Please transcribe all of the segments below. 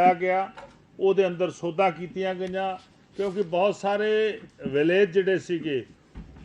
ਆ ਗਿਆ ਉਹਦੇ ਅੰਦਰ ਸੋਧਾਂ ਕੀਤੀਆਂ ਗਈਆਂ ਕਿਉਂਕਿ ਬਹੁਤ ਸਾਰੇ ਵਿਲੇਜ ਜਿਹੜੇ ਸੀਗੇ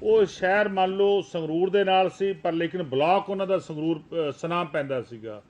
ਉਹ ਸ਼ਹਿਰ ਮੰਨ ਲਓ ਸੰਗਰੂਰ ਦੇ ਨਾਲ ਸੀ ਪਰ ਲੇਕਿਨ ਬਲਾਕ ਉਹਨਾਂ ਦਾ ਸੰਗਰੂਰ ਅ, ਸੁਨਾਮ ਪੈਂਦਾ ਸੀਗਾ।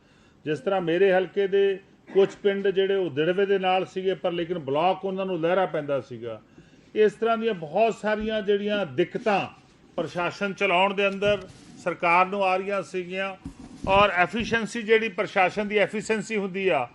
ਜਿਸ ਤਰ੍ਹਾਂ ਮੇਰੇ ਹਲਕੇ ਦੇ ਕੁਝ ਪਿੰਡ ਜਿਹੜੇ ਉਹ ਦਿੜਵੇ ਦੇ ਨਾਲ ਸੀਗੇ ਪਰ ਲੇਕਿਨ ਬਲਾਕ ਉਹਨਾਂ ਨੂੰ ਲਹਿਰਾ ਪੈਂਦਾ ਸੀਗਾ। ਇਸ ਤਰ੍ਹਾਂ ਦੀਆਂ ਬਹੁਤ ਸਾਰੀਆਂ ਜਿਹੜੀਆਂ ਦਿੱਕਤਾਂ ਪ੍ਰਸ਼ਾਸਨ ਚਲਾਉਣ ਦੇ ਅੰਦਰ ਸਰਕਾਰ ਨੂੰ ਆ ਰਹੀਆਂ ਸੀਗੀਆਂ ਔਰ ਐਫੀਸ਼ੀਐਂਸੀ ਜਿਹੜੀ ਪ੍ਰਸ਼ਾਸਨ ਦੀ ਐਫੀਸ਼ੀਐਂਸੀ ਹੁੰਦੀ ਆ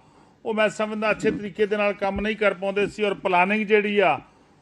ਉਹ ਮੈਂ ਸਮਝਦਾ ਅੱਛੇ ਤਰੀਕੇ ਦੇ ਨਾਲ ਕੰਮ ਨਹੀਂ ਕਰ ਪਾਉਂਦੇ ਸੀ ਔਰ ਪਲਾਨਿੰਗ ਜਿਹੜੀ ਆ,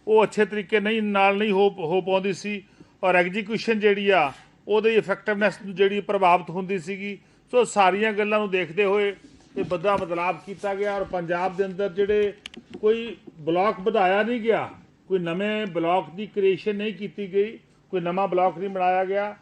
ਉਹ ਅੱਛੇ ਤਰੀਕੇ ਨਹੀਂ, ਨਾਲ ਨਹੀਂ ਹੋ ਹੋ ਪਾਉਂਦੀ ਸੀ। ਔਰ ਐਗਜ਼ੀਕਿਊਸ਼ਨ ਜਿਹੜੀ ਆ, ਉਹਦੀ ਇਫੈਕਟਿਵਨੈਸ ਜਿਹੜੀ ਪ੍ਰਭਾਵਿਤ ਹੁੰਦੀ ਸੀਗੀ। ਸੋ ਸਾਰੀਆਂ ਗੱਲਾਂ ਨੂੰ ਦੇਖਦੇ ਹੋਏ ਇਹ ਵੱਡਾ ਬਦਲਾਅ ਕੀਤਾ ਗਿਆ ਔਰ ਪੰਜਾਬ ਦੇ ਅੰਦਰ ਜਿਹੜੇ ਕੋਈ ਬਲਾਕ ਵਧਾਇਆ ਨਹੀਂ ਗਿਆ, ਕੋਈ ਨਵੇਂ ਬਲਾਕ ਦੀ ਕ੍ਰੀਏਸ਼ਨ ਨਹੀਂ ਕੀਤੀ ਗਈ, ਕੋਈ ਨਵਾਂ ਬਲਾਕ ਨਹੀਂ ਬਣਾਇਆ ਗਿਆ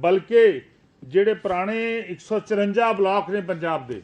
ਬਲਕਿ ਜਿਹੜੇ ਪੁਰਾਣੇ 154 ਬਲਾਕ ਨੇ ਪੰਜਾਬ ਦੇ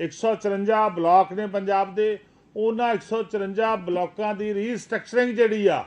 154 ਬਲਾਕ ਨੇ ਪੰਜਾਬ ਦੇ ਉਹਨਾਂ 154 ਬਲਾਕਾਂ ਦੀ ਰੀਸਟਰਕਚਰਿੰਗ ਜਿਹੜੀ ਆ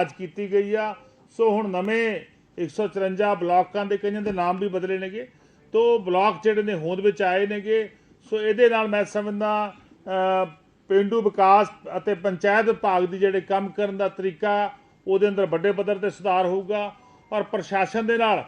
ਅੱਜ ਕੀਤੀ ਗਈ ਆ। ਸੋ ਹੁਣ ਨਵੇਂ 154 ਬਲਾਕਾਂ ਦੇ ਕਈਆਂ ਦੇ ਨਾਮ ਵੀ ਬਦਲੇ ਨੇਗੇ। ਤੋ ਬਲਾਕ ਜਿਹੜੇ ਨੇ ਹੋਂਦ ਵਿੱਚ ਆਏ ਨੇਗੇ। ਸੋ ਇਹਦੇ ਨਾਲ ਮੈਂ ਸਮਝਦਾ ਅ, ਪਿੰਡੂ ਵਿਕਾਸ ਅਤੇ ਪੰਚਾਇਤ ਵਿਭਾਗ ਦੀ ਜਿਹੜੇ ਕੰਮ ਕਰਨ ਦਾ ਤਰੀਕਾ ਉਹਦੇ ਅੰਦਰ ਵੱਡੇ ਪੱਧਰ ਤੇ ਸੁਧਾਰ ਹੋਊਗਾ। ਔਰ ਪ੍ਰਸ਼ਾਸਨ ਦੇ ਨਾਲ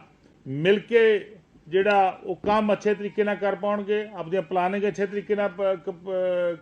ਮਿਲ ਕੇ ਜਿਹੜਾ ਉਹ ਕੰਮ ਅੱਛੇ ਤਰੀਕੇ ਨਾਲ ਕਰ ਪਾਉਣਗੇ ਆਪਣੀਆਂ ਪਲਾਨਿੰਗ ਅੱਛੇ ਤਰੀਕੇ ਨਾਲ ਪ-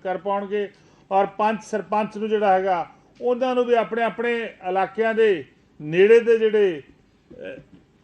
ਕਰ ਪਾਉਣਗੇ ਔਰ ਪੰਚ ਸਰਪੰਚ ਨੂੰ ਜਿਹੜਾ ਹੈਗਾ, ਉਹਨਾਂ ਨੂੰ ਵੀ ਆਪਣੇ ਆਪਣੇ ਇਲਾਕਿਆਂ ਦੇ ਨੇੜੇ ਦੇ ਜਿਹੜੇ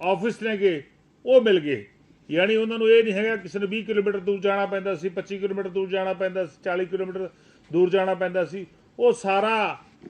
ਆਫਿਸ ਨੇਗੇ, ਉਹ ਮਿਲ ਗਏ। ਯਾਨੀ ਉਹਨਾਂ ਨੂੰ ਇਹ ਨਹੀਂ ਹੈਗਾ ਕਿਸੇ ਨੂੰ 20 ਕਿਲੋਮੀਟਰ ਦੂਰ ਜਾਣਾ ਪੈਂਦਾ ਸੀ 25 ਕਿਲੋਮੀਟਰ ਦੂਰ ਜਾਣਾ ਪੈਂਦਾ ਸੀ 40 ਕਿਲੋਮੀਟਰ ਦੂਰ ਜਾਣਾ ਪੈਂਦਾ ਸੀ, ਉਹ ਸਾਰਾ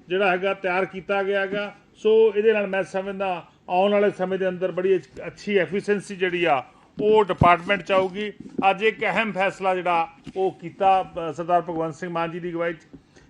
ਜਿਹੜਾ ਹੈਗਾ ਤਿਆਰ ਕੀਤਾ ਗਿਆ ਹੈਗਾ। ਸੋ ਇਹਦੇ ਨਾਲ ਮੈਂ ਸਮਝਦਾ, ਆਉਣ ਵਾਲੇ ਸਮੇਂ ਦੇ ਅੰਦਰ ਬੜੀ ਅੱਛ- ਅੱਛੀ ਐਫੀਸ਼ੀਐਂਸੀ ਜਿਹੜੀ ਆ ਉਹ ਡਿਪਾਰਟਮੈਂਟ ਚ ਆਊਗੀ। ਅੱਜ ਇੱਕ ਅਹਿਮ ਫੈਸਲਾ ਜਿਹੜਾ ਉਹ ਕੀਤਾ ਸਰਦਾਰ ਭਗਵੰਤ ਸਿੰਘ ਮਾਨ ਜੀ ਦੀ ਅਗਵਾਈ ਚ।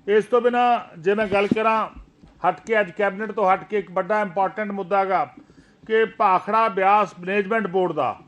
ਇਸ ਤੋਂ ਬਿਨਾ ਜੇ ਮੈਂ ਗੱਲ ਕਰਾਂ, ਹਟ ਕੇ ਅੱਜ ਕੈਬਨਿਟ ਤੋਂ ਹਟ ਕੇ ਇੱਕ ਵੱਡਾ ਇੰਪੋਰਟੈਂਟ ਮੁੱਦਾ ਹੈਗਾ ਕਿ ਭਾਖੜਾ ਬਿਆਸ ਮੈਨੇਜਮੈਂਟ ਬੋਰਡ ਦਾ,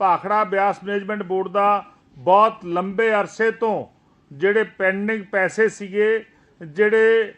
ਭਾਖੜਾ ਬਿਆਸ ਮੈਨੇਜਮੈਂਟ ਬੋਰਡ ਦਾ ਬਹੁਤ ਲੰਬੇ ਅਰਸੇ ਤੋਂ ਜਿਹੜੇ ਪੈਂਡਿੰਗ ਪੈਸੇ ਸੀਗੇ, ਜਿਹੜੇ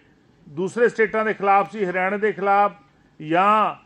ਦੂਸਰੇ ਸਟੇਟਾਂ ਦੇ ਖਿਲਾਫ ਸੀ, ਹਰਿਆਣਾ ਦੇ ਖਿਲਾਫ ਜਾਂ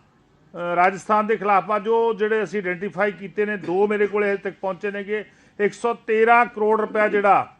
ਰਾਜਸਥਾਨ ਦੇ ਖਿਲਾਫ ਆ ਜੋ ਜਿਹੜੇ ਅਸੀਂ ਆਇਡੈਂਟੀਫਾਈ ਕੀਤੇ ਨੇ ਦੋ ਮੇਰੇ ਕੋਲੇ ਹਜੇ ਤੱਕ ਪਹੁੰਚੇ ਨੇਗੇ। 113 ਕਰੋੜ ਰੁਪਇਆ ਜਿਹੜਾ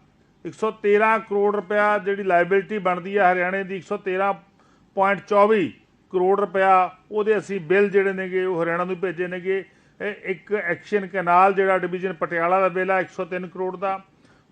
113 ਕਰੋੜ ਰੁਪਇਆ ਜਿਹੜੀ ਲਾਇਬਿਲਿਟੀ ਬਣਦੀ ਹੈ ਹਰਿਆਣੇ ਦੀ 113.24 ਕਰੋੜ ਰੁਪਇਆ ਉਹਦੇ ਅਸੀਂ ਬਿੱਲ ਜਿਹੜੇ ਨੇਗੇ ਉਹ ਹਰਿਆਣਾ ਨੂੰ ਭੇਜੇ ਨੇਗੇ। ਇੱਕ ਐਕਸ਼ਨ ਕੈਨਾਲ ਜਿਹੜਾ ਡਿਵੀਜ਼ਨ ਪਟਿਆਲਾ ਦਾ ਬਿੱਲ ਆ 103 ਕਰੋੜ ਦਾ।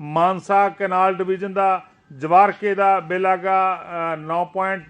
ਮਾਨਸਾ ਕੈਨਾਲ ਡਿਵੀਜ਼ਨ ਦਾ ਜਵਾਰਕੇ ਦਾ ਬਿੱਲ ਹੈਗਾ ਅ, 9 ਪੁਆਇੰਟ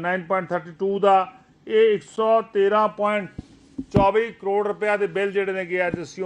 9.32 ਦਾ। ਇਹ 113.24 ਕਰੋੜ ਰੁਪਇਆ ਦੇ ਬਿੱਲ ਜਿਹੜੇ ਨੇਗੇ ਅੱਜ ਅਸੀਂ